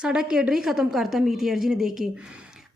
ਸਾਡਾ ਕੇਡਰ ਹੀ ਖਤਮ ਕਰਤਾ ਮੀਤੀਅਰ ਜੀ ਨੇ ਦੇਖ ਕੇ।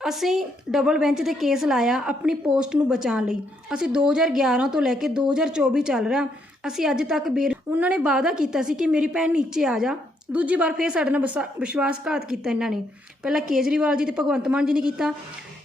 ਅਸੀਂ ਡਬਲ ਬੈਂਚ ਤੇ ਕੇਸ ਲਾਇਆ ਆਪਣੀ ਪੋਸਟ ਨੂੰ ਬਚਾਉਣ ਲਈ। ਅਸੀਂ 2011 ਤੋਂ ਲੈ ਕੇ 2024 ਚੱਲ ਰਿਹਾ। ਅਸੀਂ ਅੱਜ ਤੱਕ ਬੇਰ ਉਹਨਾਂ ਨੇ ਵਾਅਦਾ ਕੀਤਾ ਸੀ ਕਿ ਮੇਰੀ ਭੈਣ ਨੀਚੇ ਆ ਜਾ। ਦੂਜੀ ਵਾਰ ਫੇਰ ਸਾਡੇ ਨਾਲ ਵਸਾ- ਵਿਸ਼ਵਾਸਘਾਤ ਕੀਤਾ ਇਹਨਾਂ ਨੇ। ਪਹਿਲਾਂ ਕੇਜਰੀਵਾਲ ਜੀ ਤੇ ਭਗਵੰਤ ਮਾਨ ਜੀ ਨੇ ਕੀਤਾ।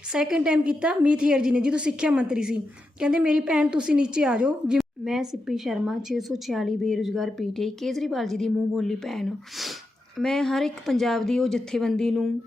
ਸੈਕੰਡ ਟਾਈਮ ਕੀਤਾ ਮੀਥੇਰ ਜੀ ਨੇ, ਜਦੋਂ ਸਿੱਖਿਆ ਮੰਤਰੀ ਸੀ। ਕਹਿੰਦੇ, ਮੇਰੀ ਭੈਣ, ਤੁਸੀਂ ਨੀਚੇ ਆ ਜਾਓ। ਜਿਵੇਂ- ਮੈਂ ਸਿੱਪੀ ਸ਼ਰਮਾ 646 ਬੇਰੁਜ਼ਗਾਰ ਪੀਟੀਆਈ ਕੇਜਰੀਵਾਲ ਜੀ ਦੀ ਮੂੰਹ ਬੋਲੀ ਭੈਣ। ਮੈਂ ਹਰ ਇੱਕ ਪੰਜਾਬ ਦੀ ਉਹ ਜਥੇਬੰਦੀ ਨੂੰ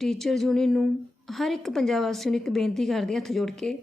ਟੀਚਰ ਯੂਨੀਅਨ ਨੂੰ, ਹਰ ਇੱਕ ਪੰਜਾਬ ਵਾਸੀ ਨੂੰ ਇੱਕ ਬੇਨਤੀ ਕਰਦੀ ਹਾਂ ਹੱਥ ਜੋੜ ਕੇ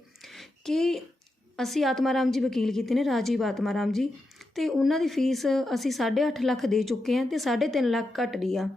ਕਿ ਅਸੀਂ ਆਤਮਾ ਰਾਮ ਜੀ ਵਕੀਲ ਕੀਤੇ ਨੇ, ਰਾਜੀਵ ਆਤਮਾ ਰਾਮ ਜੀ, ਤੇ ਉਹਨਾਂ ਦੀ ਫੀਸ ਅਸੀਂ 8.5 ਲੱਖ ਦੇ ਚੁੱਕੇ ਹਾਂ ਤੇ 3.5 ਲੱਖ ਘਟ ਰਹੀ ਆ।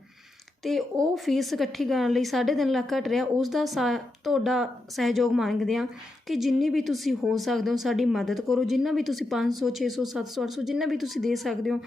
ਤੇ ਉਹ ਫੀਸ ਇਕੱਠੀ ਕਰਨ ਲਈ 3.5 ਲੱਖ ਘਟ ਰਿਹਾ, ਉਸ ਦਾ ਸਾ- ਤੁਹਾਡਾ ਸਹਿਯੋਗ ਮੰਗਦੇ ਆ ਕਿ ਜਿੰਨੀ ਵੀ ਤੁਸੀਂ ਹੋ ਸਕਦੇ ਹੋ ਸਾਡੀ ਮਦਦ ਕਰੋ, ਜਿੰਨਾ ਵੀ ਤੁਸੀਂ 500 600 700 800 ਜਿੰਨਾ ਵੀ ਤੁਸੀਂ ਦੇ ਸਕਦੇ ਹੋ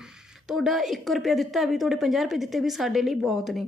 ਤੁਹਾਡਾ 1 ਰੁਪਿਆ ਦਿੱਤਾ ਵੀ, ਤੁਹਾਡੇ 50 ਰੁਪਏ ਦਿੱਤੇ ਵੀ ਸਾਡੇ ਲਈ ਬਹੁਤ ਨੇ।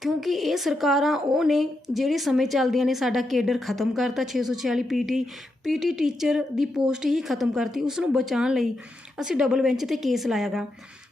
ਕਿਉਂਕਿ ਇਹ ਸਰਕਾਰਾਂ, ਉਹ ਨੇ ਜਿਹੜੇ ਸਮੇਂ ਚੱਲਦੀਆਂ ਨੇ, ਸਾਡਾ ਕੇਡਰ ਖਤਮ ਕਰਤਾ 646 ਪੀਟੀ ਪੀਟੀ ਟੀਚਰ ਦੀ ਪੋਸਟ ਹੀ ਖਤਮ ਕਰਤੀ ਉਸ ਨੂੰ ਬਚਾਉਣ ਲਈ ਅਸੀਂ ਡਬਲ ਬੈਂਚ ਤੇ ਕੇਸ ਲਾਇਆਗਾ।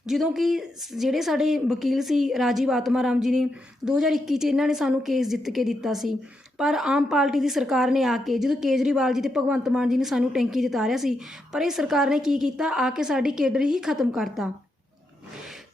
ਜਦੋਂ ਕਿ ਜਿਹੜੇ ਸਾਡੇ ਵਕੀਲ ਸੀ ਰਾਜੀਵ ਆਤਮਾ ਰਾਮ ਜੀ ਨੇ 2021 ਚ ਇਹਨਾਂ ਨੇ ਸਾਨੂੰ ਕੇਸ ਜਿੱਤ ਕੇ ਦਿੱਤਾ ਸੀ। ਪਰ ਆਮ ਪਾਰਟੀ ਦੀ ਸਰਕਾਰ ਨੇ ਆ ਕੇ, ਜਦੋਂ ਕੇਜਰੀਵਾਲ ਜੀ ਤੇ ਭਗਵੰਤ ਮਾਨ ਜੀ ਨੇ ਸਾਨੂੰ ਟੈਂਕੀ ਜਿਤਾਰਿਆ ਸੀ, ਪਰ ਇਹ ਸਰਕਾਰ ਨੇ ਕੀ ਕੀਤਾ? ਆ ਕੇ ਸਾਡੀ ਕੇਡਰ ਹੀ ਖਤਮ ਕਰਤਾ।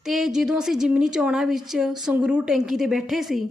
ਤੇ ਜਦੋਂ ਅਸੀਂ ਜਿਮਨੀ ਚੋਣਾਂ ਵਿੱਚ ਸੰਗਰੂਰ ਟੈਂਕੀ ਤੇ ਬੈਠੇ ਸੀ,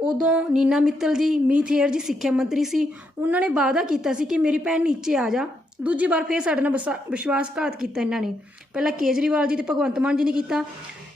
ਉਦੋਂ ਨੀਨਾ ਮਿੱਤਲ ਜੀ ਮੀਥੇਰ ਜੀ ਸਿੱਖਿਆ ਮੰਤਰੀ ਸੀ, ਉਹਨਾਂ ਨੇ ਵਾਅਦਾ ਕੀਤਾ ਸੀ ਕਿ ਮੇਰੀ ਭੈਣ ਨੀਚੇ ਆ ਜਾ। ਦੂਜੀ ਵਾਰ ਫੇਰ ਸਾਡੇ ਨਾਲ ਵਸਾ- ਵਿਸ਼ਵਾਸਘਾਤ ਕੀਤਾ ਇਹਨਾਂ ਨੇ। ਪਹਿਲਾਂ ਕੇਜਰੀਵਾਲ ਜੀ ਤੇ ਭਗਵੰਤ ਮਾਨ ਜੀ ਨੇ ਕੀਤਾ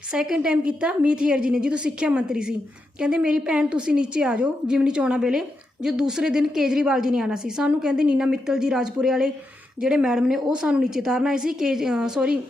ਸੈਕੰਡ ਟਾਈਮ ਕੀਤਾ ਮੀਥੇਰ ਜੀ ਨੇ ਜਦੋਂ ਸਿੱਖਿਆ ਮੰਤਰੀ ਸੀ। ਕਹਿੰਦੇ, ਮੇਰੀ ਭੈਣ, ਤੁਸੀਂ ਨੀਚੇ ਆ ਜਾਓ, ਜਿਮਨੀ ਚੋਣਾਂ ਵੇਲੇ, ਜੇ ਦੂਸਰੇ ਦਿਨ ਕੇਜਰੀਵਾਲ ਜੀ ਨੇ ਆਣਾ ਸੀ। ਸਾਨੂੰ ਕਹਿੰਦੇ, ਨੀਨਾ ਮਿੱਤਲ ਜੀ ਰਾਜਪੁਰੇ ਵਾਲੇ ਜਿਹੜੇ ਮੈਡਮ ਨੇ, ਉਹ ਸਾਨੂੰ ਨੀਚੇ ਤਾਰਨ ਆਏ ਸੀ। ਕੇ ਸੌਰੀ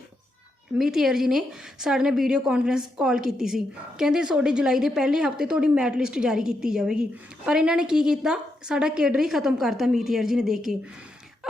ਮੀਥੇਰ ਜੀ ਨੇ ਸਾਡੇ ਨਾਲ ਵੀਡੀਓ ਕਾਨਫਰੰਸ ਕਾਲ ਕੀਤੀ ਸੀ। ਕਹਿੰਦੇ, ਤੁਹਾਡੇ ਜੁਲਾਈ ਦੇ ਪਹਿਲੇ ਹਫ਼ਤੇ ਤੁਹਾਡੀ ਮੈਟ ਲਿਸਟ ਜਾਰੀ ਕੀਤੀ ਜਾਵੇਗੀ। ਪਰ ਇਹਨਾਂ ਨੇ ਕੀ ਕੀਤਾ? ਸਾਡਾ ਕੇਡਰ ਹੀ ਖਤਮ ਕਰਤਾ ਮੀਥੇਰ ਜੀ ਨੇ ਦੇਖ ਕੇ।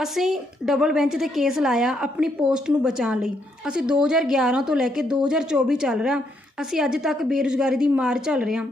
ਅਸੀਂ ਡਬਲ ਬੈਂਚ ਤੇ ਕੇਸ ਲਾਇਆ ਆਪਣੀ ਪੋਸਟ ਨੂੰ ਬਚਾਉਣ ਲਈ। ਅਸੀਂ 2011 ਤੋਂ ਲੈ ਕੇ 2024 ਚੱਲ ਰਿਹਾ। ਅਸੀਂ ਅੱਜ ਤੱਕ ਬੇਰੁਜ਼ਗਾਰੀ ਦੀ ਮਾਰ ਚੱਲ ਰਹੇ ਹਾਂ।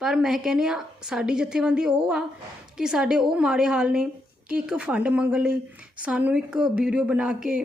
ਪਰ ਮੈਂ ਕਹਿੰਦੀ ਹਾਂ, ਸਾਡੀ ਜਥੇਬੰਦੀ ਉਹ ਆ ਕਿ ਸਾਡੇ ਉਹ ਮਾੜੇ ਹਾਲ ਨੇ ਕਿ ਇੱਕ ਫੰਡ ਮੰਗਣ ਲਈ ਸਾਨੂੰ ਇੱਕ ਵੀਡੀਓ ਬਣਾ ਕੇ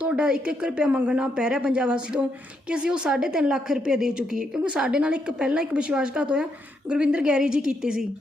ਤੁਹਾਡਾ ਇੱਕ ਇੱਕ ਰੁਪਿਆ ਮੰਗਣਾ ਪੈ ਰਿਹਾ ਪੰਜਾਬ ਵਾਸੀ ਤੋਂ ਕਿ ਅਸੀਂ ਉਹ 3.5 ਲੱਖ ਰੁਪਏ ਦੇ ਚੁੱਕੀਏ। ਕਿਉਂਕਿ ਸਾਡੇ ਨਾਲ ਇੱਕ ਪਹਿਲਾਂ ਇੱਕ ਵਿਸ਼ਵਾਸਘਾਤ ਹੋਇਆ, ਗੁਰਵਿੰਦਰ ਗੈਰੀ ਜੀ ਕੀਤੇ ਸੀ।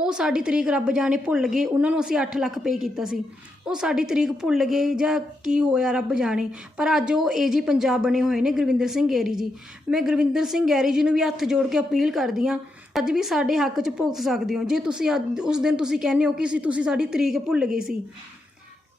ਉਹ ਸਾਡੀ ਤਰੀਕ ਰੱਬ ਜਾਣੇ ਭੁੱਲ ਗਏ, ਉਹਨਾਂ ਨੂੰ ਅਸੀਂ 8 ਲੱਖ ਪੇ ਕੀਤਾ ਸੀ। ਉਹ ਸਾਡੀ ਤਰੀਕ ਭੁੱਲ ਗਏ ਜਾਂ ਕੀ ਹੋਇਆ ਰੱਬ ਜਾਣੇ। ਪਰ ਅੱਜ ਉਹ ਏਜੀ ਪੰਜਾਬ ਬਣੇ ਹੋਏ ਨੇ ਗੁਰਵਿੰਦਰ ਸਿੰਘ ਗੈਰੀ ਜੀ। ਮੈਂ ਗੁਰਵਿੰਦਰ ਸਿੰਘ ਗੈਰੀ ਜੀ ਨੂੰ ਵੀ ਹੱਥ ਜੋੜ ਕੇ ਅਪੀਲ ਕਰਦੀ ਹਾਂ, ਅੱਜ ਵੀ ਸਾਡੇ ਹੱਕ 'ਚ ਭੁਗਤ ਸਕਦੇ ਹੋ। ਜੇ ਤੁਸੀਂ ਅੱਜ, ਉਸ ਦਿਨ ਤੁਸੀਂ ਕਹਿੰਦੇ ਹੋ ਕਿ ਸੀ ਤੁਸੀਂ ਸਾਡੀ ਤਰੀਕ ਭੁੱਲ ਗਏ ਸੀ।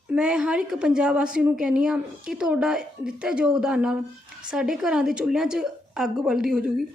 ਮੈਂ ਹਰ ਇੱਕ ਪੰਜਾਬ ਵਾਸੀ ਨੂੰ ਕਹਿੰਦੀ ਹਾਂ ਕਿ ਤੁਹਾਡਾ ਦਿੱਤੇ ਯੋਗਦਾਨ ਨਾਲ ਸਾਡੇ ਘਰਾਂ ਦੇ ਚੁੱਲ੍ਹਿਆਂ 'ਚ ਅੱਗ ਬਲਦੀ ਹੋ ਜੂਗੀ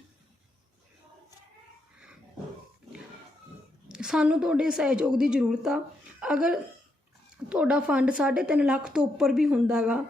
ਸਾਨੂੰ ਤੁਹਾਡੇ ਸਹਿਯੋਗ ਦੀ ਜ਼ਰੂਰਤ ਆ। ਅਗਰ ਤੁਹਾਡਾ ਫੰਡ 3.5 ਲੱਖ ਤੋਂ ਉੱਪਰ ਵੀ ਹੁੰਦਾ ਗਾ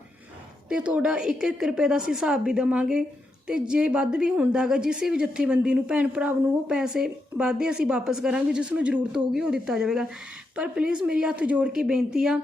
ਅਤੇ ਤੁਹਾਡਾ 1-1 ਰੁਪਏ ਦਾ ਅਸੀਂ ਹਿਸਾਬ ਵੀ ਦੇਵਾਂਗੇ। ਅਤੇ ਜੇ ਵੱਧ ਵੀ ਹੁੰਦਾ ਗਾ ਜਿਸ ਵੀ ਜਥੇਬੰਦੀ ਨੂੰ ਭੈਣ ਭਰਾ ਨੂੰ ਉਹ ਪੈਸੇ ਵਾਧੇ ਅਸੀਂ ਵਾਪਸ ਕਰਾਂਗੇ, ਜਿਸ ਨੂੰ ਜ਼ਰੂਰਤ ਹੋਊਗੀ ਉਹ ਦਿੱਤਾ ਜਾਵੇਗਾ। ਪਰ ਪਲੀਜ਼ ਮੇਰੀ ਹੱਥ ਜੋੜ ਕੇ ਬੇਨਤੀ ਆ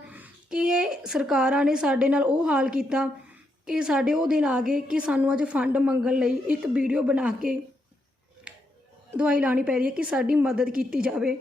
ਕਿ ਇਹ ਸਰਕਾਰਾਂ ਨੇ ਸਾਡੇ ਨਾਲ ਉਹ ਹਾਲ ਕੀਤਾ ਕਿ ਸਾਡੇ ਉਹ ਦਿਨ ਆ ਗਏ ਕਿ ਸਾਨੂੰ ਅੱਜ ਫੰਡ ਮੰਗਣ ਲਈ ਇੱਕ ਵੀਡੀਓ ਬਣਾ ਕੇ ਦਵਾਈ ਲਾਣੀ ਪੈ ਰਹੀ ਹੈ ਕਿ ਸਾਡੀ ਮਦਦ ਕੀਤੀ ਜਾਵੇ,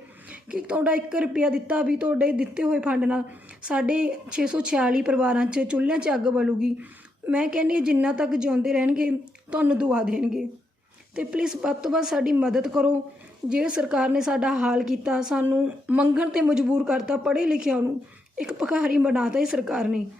ਕਿ ਤੁਹਾਡਾ 1 ਰੁਪਿਆ ਦਿੱਤਾ ਵੀ ਤੁਹਾਡੇ ਦਿੱਤੇ ਹੋਏ ਫੰਡ ਨਾਲ ਸਾਡੇ 646 ਪਰਿਵਾਰਾਂ 'ਚ ਚੁੱਲ੍ਹਿਆਂ 'ਚ ਅੱਗ ਬਲੂਗੀ। ਮੈਂ ਕਹਿੰਦੀ ਹਾਂ ਜਿੰਨਾ ਤੱਕ ਜਿਉਂਦੇ ਰਹਿਣਗੇ, ਤੁਹਾਨੂੰ ਦੁਆ ਦੇਣਗੇ। ਤੇ ਪਲੀਜ਼ ਵੱਧ ਤੋਂ ਵੱਧ ਸਾਡੀ ਮਦਦ ਕਰੋ। ਜੇ ਸਰਕਾਰ ਨੇ ਸਾਡਾ ਹਾਲ ਕੀਤਾ, ਸਾਨੂੰ ਮੰਗਣ ਤੇ ਮਜਬੂਰ ਕਰਤਾ ਪੜ੍ਹੇ ਲਿਖਿਆ ਨੂੰ ਇੱਕ ਭਿਖਾਰੀ ਬਣਾਤਾ ਇਹ ਸਰਕਾਰ ਨੇ।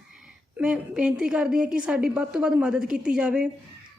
ਮੈਂ ਬੇਨਤੀ ਕਰਦੀ ਹਾਂ ਕਿ ਸਾਡੀ ਵੱਧ ਤੋਂ ਵੱਧ ਮਦਦ ਕੀਤੀ ਜਾਵੇ।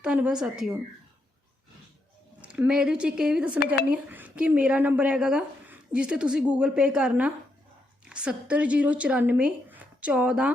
ਧੰਨਵਾਦ ਸਾਥੀਓ। ਮੈਂ ਇਹਦੇ ਵਿੱਚ ਇੱਕ ਇਹ ਵੀ ਦੱਸਣਾ ਚਾਹੁੰਦੀ ਹਾਂ ਕਿ ਮੇਰਾ ਨੰਬਰ ਹੈਗਾ ਗਾ ਜਿਸ ਤੇ ਤੁਸੀਂ ਗੂਗਲ ਪੇ ਕਰਨਾ 70094 14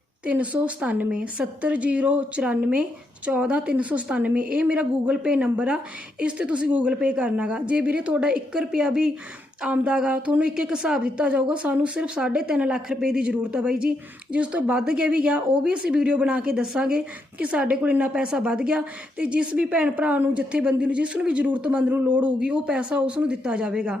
397 70094 14 397 ਇਹ ਮੇਰਾ ਗੂਗਲ ਪੇ ਨੰਬਰ ਆ। ਇਸ ਤੇ ਤੁਸੀਂ ਗੂਗਲ ਪੇ ਕਰਨਾਗਾ ਜੇ ਵੀਰੇ ਤੁਹਾਡਾ 1 ਰੁਪਿਆ ਵੀ ਆਮਦਾਗਾ ਤੁਹਾਨੂੰ ਇੱਕ ਇੱਕ ਹਿਸਾਬ ਦਿੱਤਾ ਜਾਊਗਾ, ਸਾਨੂੰ ਸਿਰਫ 3.5 ਲੱਖ ਰੁਪਏ ਦੀ ਜ਼ਰੂਰਤ ਆ ਬਾਈ ਜੀ। ਜਿਸ ਤੋਂ ਵੱਧ ਗਿਆ ਵੀ ਗਿਆ, ਉਹ ਵੀ ਅਸੀਂ ਵੀਡੀਓ ਬਣਾ ਕੇ ਦੱਸਾਂਗੇ ਕਿ ਸਾਡੇ ਕੋਲ ਇੰਨਾ ਪੈਸਾ ਵੱਧ ਗਿਆ ਤੇ ਜਿਸ ਵੀ ਭੈਣ ਭਰਾ ਨੂੰ, ਜਥੇਬੰਦੀ ਨੂੰ, ਜਿਸ ਨੂੰ ਵੀ ਜ਼ਰੂਰਤਮੰਦ ਨੂੰ ਲੋੜ ਹੋਊਗੀ, ਉਹ ਪੈਸਾ ਉਸ ਨੂੰ ਦਿੱਤਾ ਜਾਵੇਗਾ।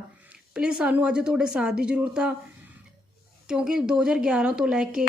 ਪਲੀਜ਼ ਸਾਨੂੰ ਅੱਜ ਤੁਹਾਡੇ ਸਾਥ ਦੀ ਜ਼ਰੂਰਤ ਆ, ਕਿਉਂਕਿ 2011 ਤੋਂ ਲੈ ਕੇ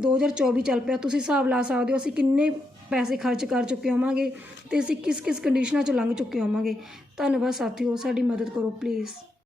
2024 ਚੱਲ ਪਿਆ। ਤੁਸੀਂ ਹਿਸਾਬ ਲਾ ਸਕਦੇ ਹੋ, ਅਸੀਂ ਕਿੰਨੇ ਪੈਸੇ ਖਰਚ ਕਰ ਚੁੱਕੇ ਹੋਵਾਂਗੇ ਤੇ ਅਸੀਂ ਕਿਸ ਕਿਸ ਕੰਡੀਸ਼ਨਾਂ 'ਚ ਲੰਘ ਚੁੱਕੇ ਹੋਵਾਂਗੇ। ਧੰਨਵਾਦ ਸਾਥੀਓ, ਸਾਡੀ ਮਦਦ ਕਰੋ ਪਲੀਜ਼